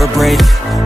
Never break,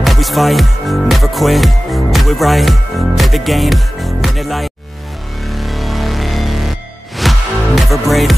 always fight, never quit, do it right, play the game, win it like Never break,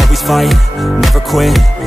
always fight, never quit.